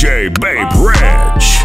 DJ Bape Rich.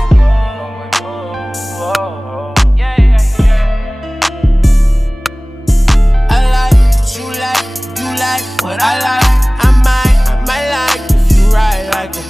I like what you like, you like what I like. I might, I might like if you ride like a.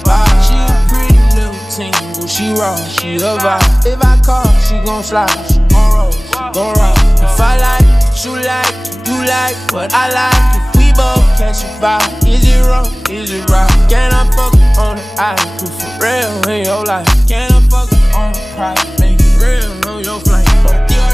She pretty she raw, she a vibe. If I call, she gon' slide, she gon' roll, she gon' rock. If I like you like, you like what I like. If we both catch a vibe, is it wrong, is it right? Can I fuck on the island, life? Can I fuck on private, make it real on your flight? Your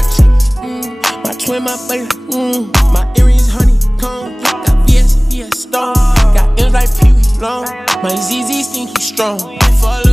mm, my twin, my baby, mm, my earrings honeycomb. Got VS, VS stone. Got M's like Pee Wee long. My ZZ strong. For little mama all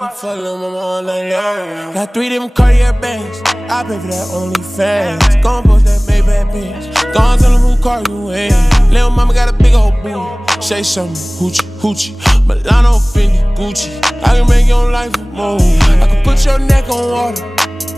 little mama all night long. Got three different Cartier bands. I pay for that OnlyFans. Gon' post that Maybach bitch. Gon' tell them who car you in. Little mama got a big old booty. Say something, hoochie, hoochie. Milano, Fendi, Gucci. I can make your life a move. I can put your neck on water.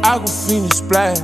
Aquafina splash.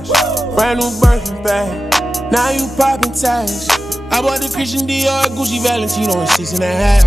Brand new Birkin bag. Now you poppin' tags. I bought the Christian Dior Gucci Valentino in six and a half.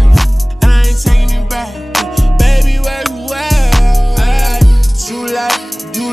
And I ain't taking it back.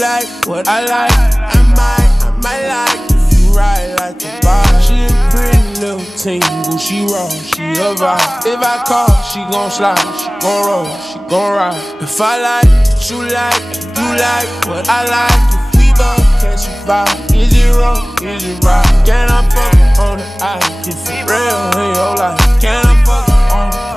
Like, what I like. I might, I might like if you ride like a bar. She a pretty little tingle, she raw, she a vibe. If I call, she gon' slide, she gon' roll, she gon' ride. If I like you like, you like what I like. If we both catch a vibe, is it wrong, is it right? Can I fuck on the island, if it real in your life?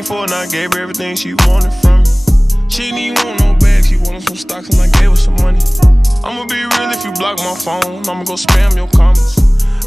Did for and I gave her everything she wanted from me. She didn't even want no bag, she wanted some stocks and I gave her some money. I'ma be real if you block my phone, I'ma go spam your comments.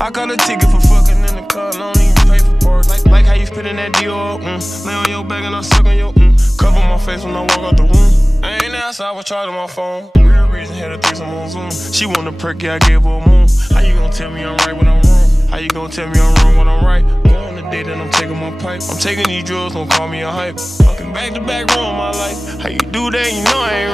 I got a ticket for fucking in the car, and I don't even pay for parts. Like, like how you spitting that Dior, mm. Lay on your back and I suck on your, mm. Cover my face when I walk out the room. I ain't outside, I was charging my phone. Real reason, had a threesome on Zoom. She want a perk, yeah, I gave her a moon. How you gonna tell me I'm right when I'm wrong? How you gonna tell me I'm wrong when I'm right? Go on a date and I'm taking my pipe. I'm taking these drugs, don't call me a hype. Fucking back to back ruin my life. How you do that? You know I ain't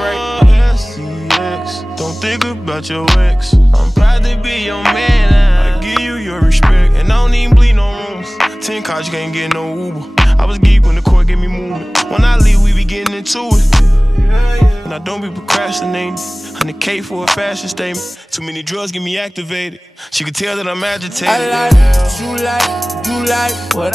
right. SCX, don't think about your ex. I'm proud to be your man. I give you your respect, and I don't even bleed no rooms. Ten cars, you can't get no Uber. I was geek when the court gave me movement. When I leave, we be getting into it. I don't be procrastinating. 100K for a fashion statement. Too many drugs get me activated. She could tell that I'm agitated. I like what you like, you like what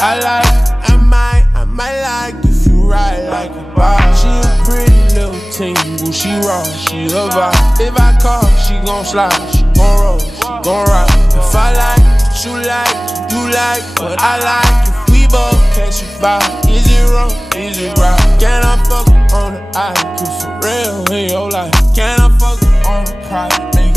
I like. I might, I might like if you ride like a bar. She a pretty little tingle, she raw, she a vibe. If I call, she gon' slide, she gon' roll, she gon' rock. If I like you like, you like what I like. We both catch a vibe, is it wrong, is it right? Can I fuck on the island, put for real in your life? Can I fuck on the private, make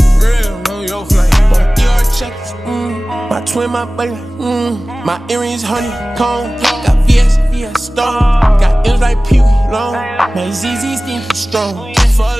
it real on your flight? But your checks, mm, my twin, my baby, mm, my earrings honeycomb. Got VS, VS stone, got M's like Pee Wee long. My ZZ stinky strong. For